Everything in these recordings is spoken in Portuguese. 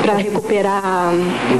para recuperar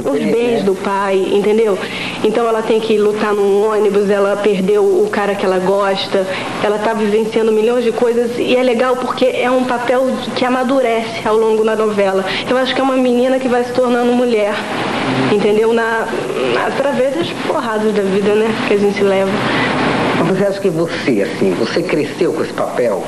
os bens do pai, entendeu? Então ela tem que lutar num ônibus, ela perdeu o cara que ela gosta, ela está vivenciando milhões de coisas e é legal porque é um papel que amadurece ao longo da novela. Eu acho que é uma menina que vai se tornando mulher, entendeu? Na, através das porradas da vida, né? Que a gente leva. Mas você acha que você, assim, você cresceu com esse papel?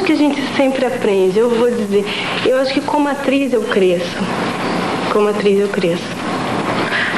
Acho que a gente sempre aprende. Eu vou dizer, eu acho que como atriz eu cresço. Como atriz eu cresço.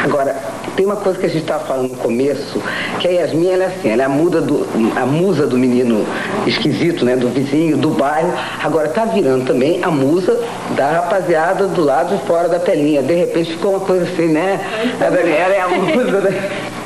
Agora, tem uma coisa que a gente estava falando no começo, que a Yasmin, ela é assim, ela é a, muda do, a musa do menino esquisito, né? Do vizinho, do bairro. Agora tá virando também a musa da rapaziada do lado de fora da telinha. De repente ficou uma coisa assim, né? Ela é a musa da...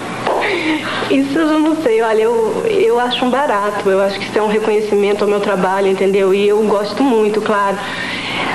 Isso eu não sei, olha, eu, eu acho um barato, eu acho que isso é um reconhecimento ao meu trabalho, entendeu? E eu gosto muito, claro.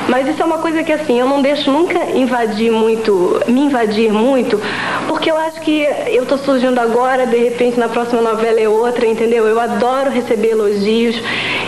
Mas isso é uma coisa que assim, eu não deixo nunca invadir muito, me invadir muito, porque eu acho que eu estou surgindo agora, de repente na próxima novela é outra, entendeu? Eu adoro receber elogios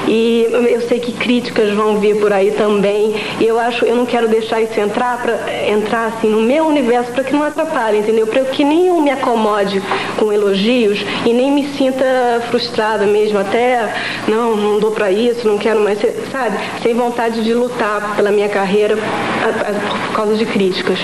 e eu sei que críticas vão vir por aí também. Eu acho, eu não quero deixar isso entrar para entrar assim no meu universo para que não atrapalhe, entendeu? Para que nem eu me acomode com elogios e nem me sinta frustrada mesmo até não, não dou para isso, não quero mais, sabe? Sem vontade de lutar pela minha carreira por causa de críticas.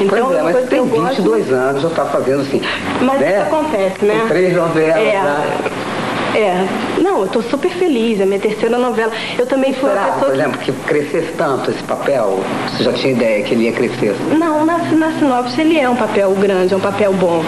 Então, pois é, mas tem 22 gosto... anos, já está fazendo assim. Mas né? isso acontece, né? Com três novelas. É. Né? É, não, eu estou super feliz, é minha terceira novela. Eu também fui Será, por exemplo, que crescesse tanto esse papel? Você já tinha ideia que ele ia crescer? Não, na, na sinopse ele é um papel grande, é um papel bom.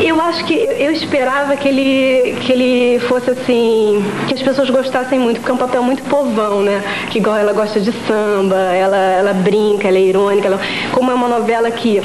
Eu acho que eu esperava que ele, que ele fosse assim, que as pessoas gostassem muito, porque é um papel muito povão, né? Que igual ela gosta de samba, ela, ela brinca, ela é irônica, ela, como é uma novela que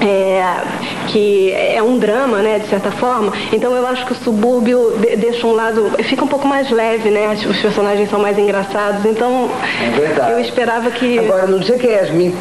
é, que é um drama, né, de certa forma. Então eu acho que o subúrbio deixa um lado, fica um pouco mais leve, né? Os personagens são mais engraçados. Então é eu esperava que. Agora, no dia que Yasmin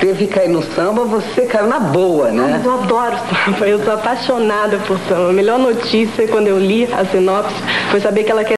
teve que cair no samba, você caiu na boa, né? Mas eu adoro samba, eu sou apaixonada por samba. A melhor notícia quando eu li a sinopse foi saber que ela quer